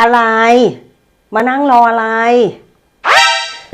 อะไร มานั่งรออะไร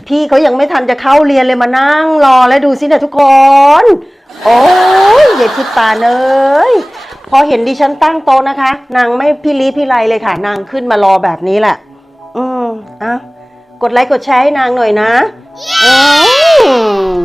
พี่เขายังไม่ทันจะเข้าเรียนเลยมานั่งรอแล้วดูสิเนี่ยทุกคน โอ้ยเย็ดทิตาเนยพอเห็นดิฉันตั้งโต๊ะนะคะ นางไม่พี่ลีพี่ไรเลยค่ะ นางขึ้นมารอแบบนี้แหละ อืมอะกดไลค์กดแชร์ให้นางหน่อยนะอืม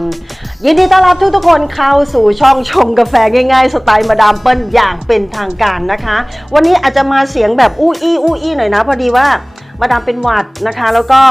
ยินดีต้อนรับทุกทุกๆคนเข้าสู่ช่องชงกาแฟง่ายๆ สไตล์มาดามเปิ้ลอย่างเป็นทางการนะคะ วันนี้อาจจะมาเสียงแบบอู้อี้อู้อี้หน่อยนะ พอดีว่ามาดามเป็นหวัดนะคะ แล้วก็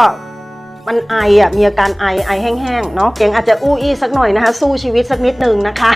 มันไออะมีอาการไอไอแห้งๆเนาะเสียงอาจจะอู้อี้สักหน่อยนะคะ สู้ชีวิตสักนิดนึงนะคะ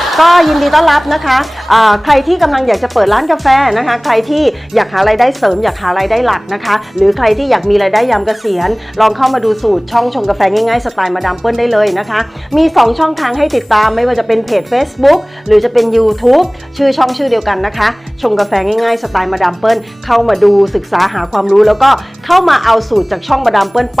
ก็ยินดีต้อนรับนะคะอ่าใครที่กำลังอยากจะเปิดร้านกาแฟนะคะ ใครที่อยากหารายได้เสริมอยากหารายได้หลักนะคะ หรือใครที่อยากมีรายได้ยามเกษียณ ลองเข้ามาดูสูตรช่องชงกาแฟง่ายๆสไตล์มาดามเปิ้ลได้เลยนะคะ มี 2 ช่องทางให้ติดตามไม่ว่าจะเป็นเพจ Facebook หรือจะเป็น YouTube ชื่อช่องชื่อเดียวกันนะคะ ชงกาแฟง่ายๆสไตล์มาดามเปิ้ลเข้ามาดูศึกษาหาความรู้ แล้วก็เข้ามาเอาสูตรจากช่องมาดามเปิ้ลไป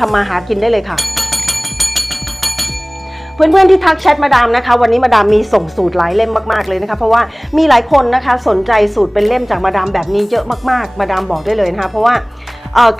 ทำมาหากินได้เลยค่ะ เพื่อนๆที่ทักแชทมาดามนะคะ วันนี้มาดามมีส่งสูตรหลายเล่มมากๆเลยนะคะ เพราะว่ามีหลายคนนะคะสนใจสูตรเป็นเล่มจากมาดามแบบนี้เยอะมากๆ มาดามบอกได้เลยนะคะ เพราะว่า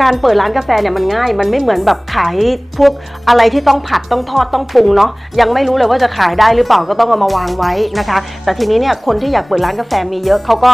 การเปิดร้านกาแฟเนี่ยมันง่าย มันไม่เหมือนแบบขายพวกอะไรที่ต้องผัดต้องทอดต้องปรุงเนาะยังไม่รู้เลยว่าจะขายได้หรือเปล่าก็ต้องเอามาวางไว้นะคะ แต่ทีนี้เนี่ยคนที่อยากเปิดร้านกาแฟมีเยอะเขาก็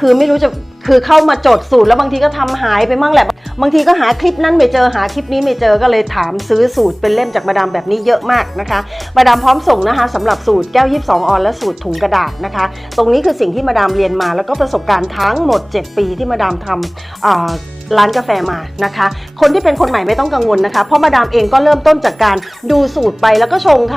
คือไม่รู้จะคือเข้ามาจดสูตรแล้วบางทีก็ทำหายไปมั่งแหละ บางทีก็หาคลิปนั้นไม่เจอหาคลิปนี้ไม่เจอก็เลยถามซื้อสูตรเป็นเล่มจากมาดามแบบนี้เยอะมากนะคะมาดามพร้อมส่งนะคะสำหรับสูตรแก้ว 22 ออนและสูตรถุงกระดาษนะคะ ตรงนี้คือสิ่งที่มาดามเรียนมา แล้วก็ประสบการณ์ทั้งหมด 7 ปีที่มาดามทำร้านกาแฟมานะคะ คนที่เป็นคนใหม่ไม่ต้องกังวลนะคะ เพราะมาดามเองก็เริ่มต้นจากการดูสูตรไปแล้วก็ชงข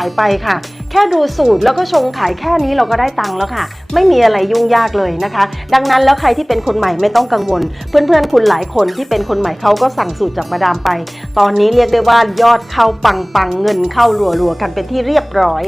ายไปค่ะ ค่ดูสูตรแล้วก็ชงขายแค่นี้เราก็ได้ตังค์แล้วค่ะ ไม่มีอะไรยุ่งยากเลยนะคะ ดังนั้นแล้วใครที่เป็นคนใหม่ไม่ต้องกังวล เพื่อนๆ คุณหลายคนที่เป็นคนใหม่เขาก็สั่งสูตรจากมาดามไป ตอนนี้เรียกได้ว่ายอดเข้าปังปังๆเงินเข้ารัวๆกันเป็นที่เรียบร้อย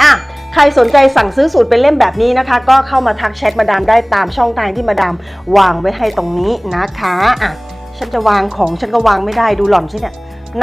อะใครสนใจสั่งซื้อสูตรเป็นเล่มแบบนี้นะคะ ก็เข้ามาทักแชทมาดามได้ตามช่องทางที่มาดามวางไว้ให้ตรงนี้นะคะอะฉันจะวางของฉันก็วางไม่ได้ดูหล่อนสิเนี่ย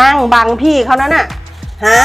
นั่งบังพี่เขานั่นน่ะฮะ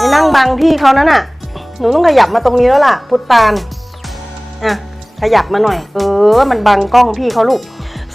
นี่นั่งบังพี่เขานั่นน่ะ หนูต้องขยับมาตรงนี้แล้วล่ะ พุทธานอะขยับมาหน่อย เออ มันบังกล้องพี่เขาลูก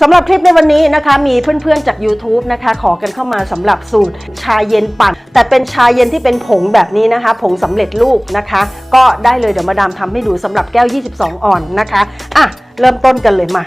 สำหรับคลิปในวันนี้นะคะ มีเพื่อนๆจาก YouTube นะคะ ขอกันเข้ามาสำหรับสูตรชาเย็นปั่น แต่เป็นชาเย็นที่เป็นผงแบบนี้นะคะ ผงสำเร็จรูปนะคะ ก็ได้เลยเดี๋ยวมาดามทำให้ดูสำหรับแก้ว 22ออนนะคะ อะ เริ่มต้นกันเลยมา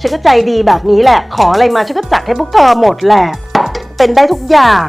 ฉันก็ใจดีแบบนี้แหละ ขออะไรมาฉันก็จัดให้พวกเธอหมดแหละ เป็นได้ทุกอย่าง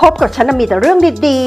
คบกับฉันน่ะมีแต่เรื่องดี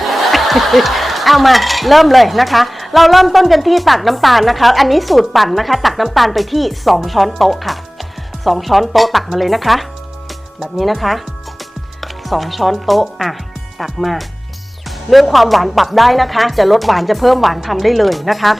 ๆ เอามาเริ่มเลยนะคะ เราเริ่มต้นกันที่ตักน้ำตาลนะคะ อันนี้สูตรปั่นนะคะ ตักน้ำตาลไปที่ 2 ช้อนโต๊ะค่ะ 2 ช้อนโต๊ะตักมาเลยนะคะ แบบนี้นะคะ 2 ช้อนโต๊ะอะตักมา เรื่องความหวานปรับได้นะคะ จะลดหวานจะเพิ่มหวานทำได้เลยนะคะ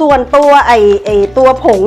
ส่วนตัวไอไอตัวผง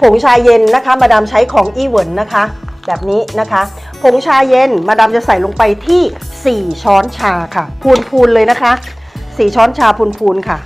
ผงชาเย็นนะคะ มาดามใช้ของอีเวิร์นนะคะ แบบนี้นะคะ ผงชาเย็น มาดามจะใส่ลงไปที่ 4 ช้อนชาค่ะ พูนๆเลยนะคะ 4 ช้อนชาพูนๆค่ะ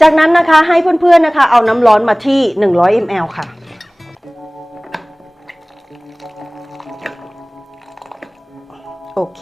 จากนั้นนะคะให้เพื่อนๆนะคะ เอาน้ำร้อนมาที่ 100 ml ค่ะโอเค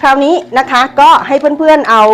คราวนี้นะคะก็ให้เพื่อนๆเอา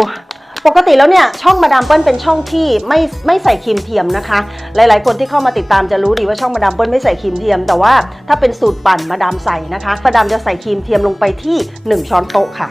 ปกติแล้วเนี่ยช่องมาดามเปิ้ลเป็นช่องที่ไม่ไม่ใส่ครีมเทียมนะคะ หลาย ๆ คนที่เข้ามาติดตามจะรู้ดีว่าช่องมาดามเปิ้ลไม่ใส่ครีมเทียม แต่ว่าถ้าเป็นสูตรปั่นมาดามใส่นะคะมาดามจะใส่ครีมเทียมลงไปที่ 1 ช้อนโต๊ะค่ะ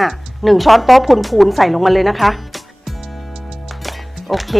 อะหนึ่งช้อนโต๊ะพูนๆใส่ลงมาเลยนะคะ โอเค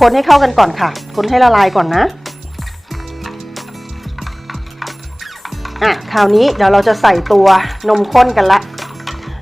คนให้เข้ากันก่อนค่ะ คนให้ละลายก่อนนะ อะคราวนี้เดี๋ยวเราจะใส่ตัวนมข้นกันละ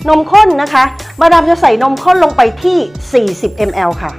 นมข้นนะคะ มาดามจะใส่นมข้นลงไปที่ 40 ml ค่ะ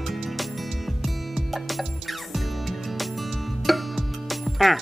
อะ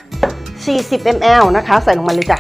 40 ml นะคะ ใส่ลงมาเลยจ้ะ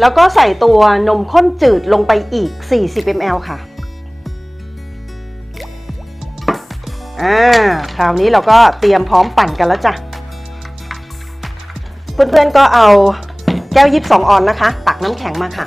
แล้วก็ใส่ตัวนมข้นจืดลงไปอีก 40 ml ค่ะ อ่า คราวนี้เราก็เตรียมพร้อมปั่นกันแล้วจ้ะ เพื่อนๆก็เอาแก้วยิบสองออนนะคะ ตักน้ำแข็งมาค่ะ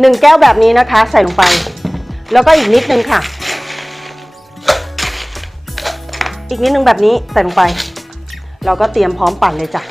หนึ่งแก้วแบบนี้นะคะ ใส่ลงไป แล้วก็อีกนิดนึงค่ะ อีกนิดนึงแบบนี้ใส่ลงไป เราก็เตรียมพร้อมปั่นเลยจ้ะ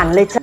ปั่นเลยจ้ะ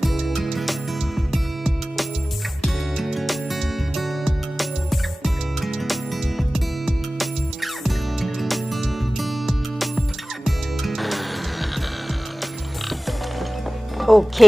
โอเค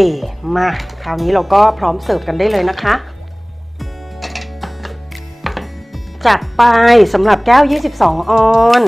มาคราวนี้เราก็พร้อมเสิร์ฟกันได้เลยนะคะ จัดไปสำหรับแก้ว 22 ออน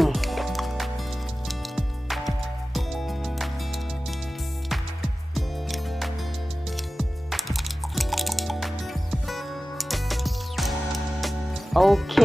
โอเค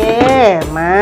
มา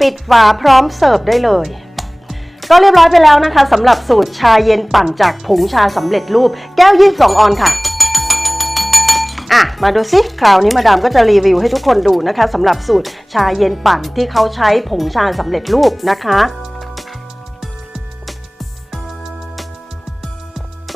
ปิดฝาพร้อมเสิร์ฟได้เลย ก็เรียบร้อยไปแล้วนะคะสำหรับสูตรชาเย็นปั่นจากผงชาสำเร็จรูป แก้ว 22 ออนค่ะอะ มาดูซิคราวนี้มาดามก็จะรีวิวให้ทุกคนดูนะคะสำหรับสูตรชาเย็นปั่นที่เขาใช้ผงชาสำเร็จรูปนะคะ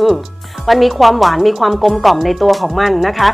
อืมมันมีความหวานมีความกลมกล่อมในตัวของมันนะคะ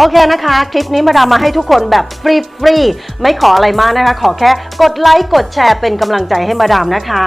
โอเคนะคะ คลิปนี้มาดามมาให้ทุกคนแบบฟรีฟรีๆไม่ขออะไรมากนะคะ ขอแค่กดไลค์กดแชร์เป็นกำลังใจให้มาดามนะคะ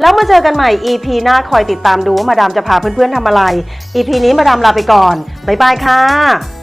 แล้วมาเจอกันใหม่ EP หน้าคอยติดตามดูว่ามาดามจะพาเพื่อนๆทำอะไร EP นี้มาดามลาไปก่อนบ๊ายบายค่ะ